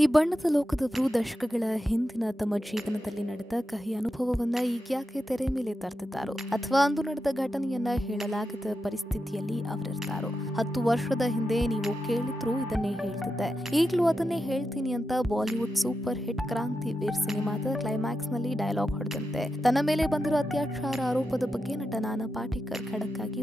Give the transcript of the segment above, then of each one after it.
ಈ ಬಣ್ಣದ ಲೋಕದವರು ದಶಕಗಳ ಹಿಂದಿನ ತಮ್ಮ ಜೀವನದಲ್ಲಿ ನಡೆದ ಕಹಿ ಅನುಭವವನ್ನ ಈಗ್ಯಾಕೆ ತೆರೆ ಮೇಲೆ ತರ್ತಿದ್ದಾರೋ ಅಥವಾ ಅಂದು ನಡೆದ ಘಟನೆಯನ್ನ ಹೇಳಲಾಗದ ಪರಿಸ್ಥಿತಿಯಲ್ಲಿ ಅವರಿರ್ತಾರೋ? ಹತ್ತು ವರ್ಷದ ಹಿಂದೆ ನೀವು ಕೇಳಿದ್ರು ಇದನ್ನೇ ಹೇಳ್ತಿದ್ದೆ. ಈಗಲೂ ಅದನ್ನೇ ಹೇಳ್ತೀನಿ ಅಂತ ಬಾಲಿವುಡ್ ಸೂಪರ್ ಹಿಟ್ ಕ್ರಾಂತಿ ವೀರ್ ಸಿನಿಮಾದ ಕ್ಲೈಮ್ಯಾಕ್ಸ್ನಲ್ಲಿ ಡೈಲಾಗ್ ಹೊಡೆದಂತೆ. ತನ್ನ ಮೇಲೆ ಬಂದಿರೋ ಅತ್ಯಾಚಾರ ಆರೋಪದ ಬಗ್ಗೆ ನಟ ನಾನಾ ಪಾಟೇಕರ್ ಖಡಕ್ ಆಗಿ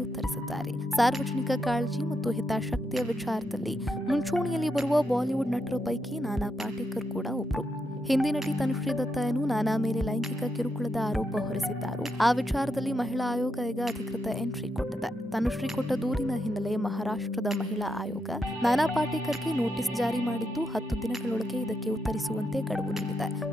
ಉತ್ತರಿಸಿದ್ದಾರೆ. ಸಾರ್ವಜನಿಕ ಕಾಳಜಿ ಮತ್ತು ಹಿತಾಶಕ್ತಿಯ ವಿಚಾರದಲ್ಲಿ ಮುಂಚೂಣಿಯಲ್ಲಿ ಬರುವ ಬಾಲಿವುಡ್ ನಟರ ಪೈಕಿ ನಾನಾ ಪಾಟೇಕರ್ ಕೂಡ ಒಬ್ರು. ಹಿಂದಿ ನಟಿ ತನುಶ್ರೀ ದತ್ತಾಯನ್ನು ನಾನಾ ಮೇಲೆ ಲೈಂಗಿಕ ಕಿರುಕುಳದ ಆರೋಪ ಹೊರಿಸಿದ್ದಾರು. ಆ ವಿಚಾರದಲ್ಲಿ ಮಹಿಳಾ ಆಯೋಗ ಈಗ ಅಧಿಕೃತ ಎಂಟ್ರಿ ಕೊಟ್ಟಿದೆ. ತನುಶ್ರೀ ಕೊಟ್ಟ ದೂರಿನ ಹಿನ್ನೆಲೆ ಮಹಾರಾಷ್ಟ್ರದ ಮಹಿಳಾ ಆಯೋಗ ನಾನಾ ಪಾಟೇಕರ್ಗೆ ನೋಟಿಸ್ ಜಾರಿ ಮಾಡಿದ್ದು ಹತ್ತು ದಿನಗಳೊಳಗೆ ಇದಕ್ಕೆ ಉತ್ತರಿಸುವಂತೆ ಗಡುವು ನೀಡಿದೆ.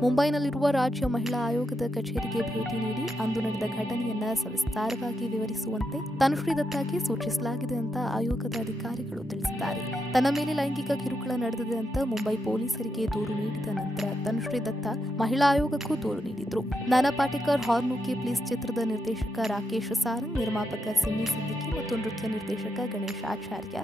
ಮುಂಬೈನಲ್ಲಿರುವ ರಾಜ್ಯ ಮಹಿಳಾ ಆಯೋಗದ ಕಚೇರಿಗೆ ಭೇಟಿ ನೀಡಿ ಅಂದು ನಡೆದ ಘಟನೆಯನ್ನ ಸವಿಸ್ತಾರವಾಗಿ ವಿವರಿಸುವಂತೆ ತನುಶ್ರೀ ದತ್ತಾಗೆ ಸೂಚಿಸಲಾಗಿದೆ ಅಂತ ಆಯೋಗದ ಅಧಿಕಾರಿಗಳು ತಿಳಿಸಿದ್ದಾರೆ. ತನ್ನ ಮೇಲೆ ಲೈಂಗಿಕ ಕಿರುಕುಳ ನಡೆದಿದೆ ಅಂತ ಮುಂಬೈ ಪೊಲೀಸರಿಗೆ ದೂರು ನೀಡಿದ ನಂತರ ತನುಶ್ರೀ ದತ್ತ ಮಹಿಳಾ ಆಯೋಗಕ್ಕೂ ದೂರು ನೀಡಿದ್ರು. ನಾನಾ ಪಾಟೇಕರ್ ಹಾರ್ನ್ ಓಕೆ ಪ್ಲೀಸ್ ಚಿತ್ರದ ನಿರ್ದೇಶಕ ರಾಕೇಶ್ ಸಾರಂಗ್, ನಿರ್ಮಾಪಕ ಸಿಮ್ಮಿ ಸಿದ್ದಿಕಿ ಮತ್ತು ನೃತ್ಯ ನಿರ್ದೇಶಕ ಗಣೇಶ್ ಆಚಾರ್ಯ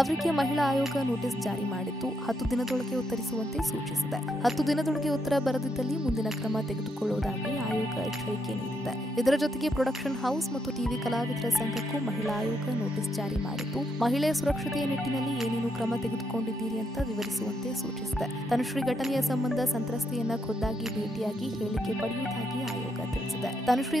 ಅವರಿಗೆ ಮಹಿಳಾ ಆಯೋಗ ನೋಟಿಸ್ ಜಾರಿ ಮಾಡಿದ್ದು, ಹತ್ತು ದಿನದೊಳಗೆ ಉತ್ತರಿಸುವಂತೆ ಸೂಚಿಸಿದೆ. ಹತ್ತು ದಿನದೊಳಗೆ ಉತ್ತರ ಬರದಿದ್ದಲ್ಲಿ ಮುಂದಿನ ಕ್ರಮ ತೆಗೆದುಕೊಳ್ಳುವುದಾಗಿ ಆಯೋಗ ಎಚ್ಚರಿಕೆ ನೀಡಿದೆ. ಇದರ ಜೊತೆಗೆ ಪ್ರೊಡಕ್ಷನ್ ಹೌಸ್ ಮತ್ತು ಟಿವಿ ಕಲಾವಿದರ ಸಂಘಕ್ಕೂ ಮಹಿಳಾ ಆಯೋಗ ನೋಟಿಸ್ ಜಾರಿ ಮಾಡಿತು ಮಹಿಳೆಯ ಸುರಕ್ಷತೆಯ ನಿಟ್ಟಿನಲ್ಲಿ ಏನೇನು ಕ್ರಮ ತೆಗೆದುಕೊಂಡಿದ್ದೀರಿ ಅಂತ ವಿವರಿಸುವಂತೆ ಸೂಚಿಸಿದೆ. ತನುಶ್ರೀ ಘಟನೆಯ ಸಂಬಂಧ ಸಂತ್ರಸ್ತೆಯನ್ನ ಖುದ್ದಾಗಿ ಭೇಟಿಯಾಗಿ ಹೇಳಿಕೆ ಪಡೆಯುವುದಾಗಿ ಆಯೋಗ ತಿಳಿಸಿದೆ. ತನುಶ್ರೀ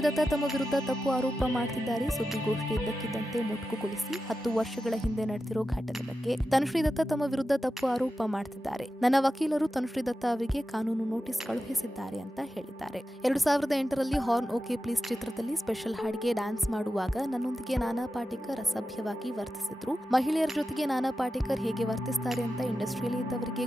ದತ್ತ ತಮ್ಮ ವಿರುದ್ಧ ತಪ್ಪು ಆರೋಪ ಮಾಡುತ್ತಿದ್ದಾರೆ ಸುದ್ದಿಗೋಷ್ಠಿ ಇದ್ದಕ್ಕಿದ್ದಂತೆ ಮುಟುಕುಗೊಳಿಸಿ ಹತ್ತು ವರ್ಷಗಳ ಹಿಂದೆ ನಡೆದಿರೋ ಘಟನೆ ಬಗ್ಗೆ ತನುಶ್ರೀ ದತ್ತ ತಮ್ಮ ವಿರುದ್ಧ ತಪ್ಪು ಆರೋಪ ಮಾಡುತ್ತಿದ್ದಾರೆ ನನ್ನ ವಕೀಲರು ತನುಶ್ರೀ ದತ್ತ ಅವರಿಗೆ ಕಾನೂನು ನೋಟಿಸ್ ಕಳುಹಿಸಿದ್ದಾರೆ ಅಂತ ಹೇಳಿದ್ದಾರೆ. ಎರಡು ಸಾವಿರದ ಎಂಟರಲ್ಲಿ ಹಾರ್ನ್ ಓಕೆ ಪ್ಲೀಸ್ ಚಿತ್ರದಲ್ಲಿ ಸ್ಪೆಷಲ್ ಹಾಡಿಗೆ ಡ್ಯಾನ್ಸ್ ಮಾಡುವಾಗ ನನ್ನೊಂದಿಗೆ ನಾನಾ ಪಾಟೇಕರ್ ಅಸಭ್ಯವಾಗಿ ವರ್ತಿಸಿದ್ರು. ಮಹಿಳೆಯರ ಜೊತೆಗೆ ನಾನಾ ಪಾಟೇಕರ್ ಹೇಗೆ ವರ್ತಿಸ್ತಾರೆ ಅಂತ ಇಂಡಸ್ಟ್ರಿಯಲ್ಲಿ ಇದ್ದವರಿಗೆ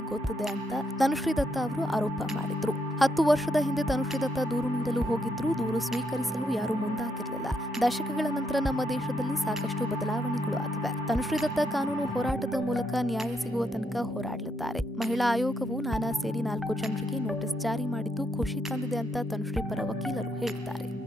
ಗೊತ್ತಿದೆ ಅಂತ ತನುಶ್ರೀ ದತ್ತ ಅವರು ಆರೋಪ ಮಾಡಿದ್ರು. ಹತ್ತು ವರ್ಷದ ಹಿಂದೆ ತನುಶ್ರೀ ದತ್ತ ದೂರು ನೀಡಲು ಹೋಗಿದ್ರು. ದೂರು ಸ್ವೀಕರಿಸಲು ಯಾರೂ ಮುಂದಾಗಿರಲಿಲ್ಲ. ದಶಕಗಳ ನಂತರ ನಮ್ಮ ದೇಶದಲ್ಲಿ ಸಾಕಷ್ಟು ಬದಲಾವಣೆಗಳು ಆಗಿವೆ. ತನುಶ್ರೀ ದತ್ತ ಕಾನೂನು ಹೋರಾಟದ ಮೂಲಕ ನ್ಯಾಯ ಸಿಗುವ ತನಕ ಹೋರಾಡಲಿದ್ದಾರೆ. ಮಹಿಳಾ ಆಯೋಗವು ನಾನಾ ಸೇರಿ ನಾಲ್ಕು ಜನರಿಗೆ ನೋಟಿಸ್ ಜಾರಿ ಮಾಡಿದ್ದು ಖುಷಿ ತಂದಿದೆ ಅಂತ ತನುಶ್ರೀ ಪರ ವಕೀಲರು ಹೇಳಿದ್ದಾರೆ.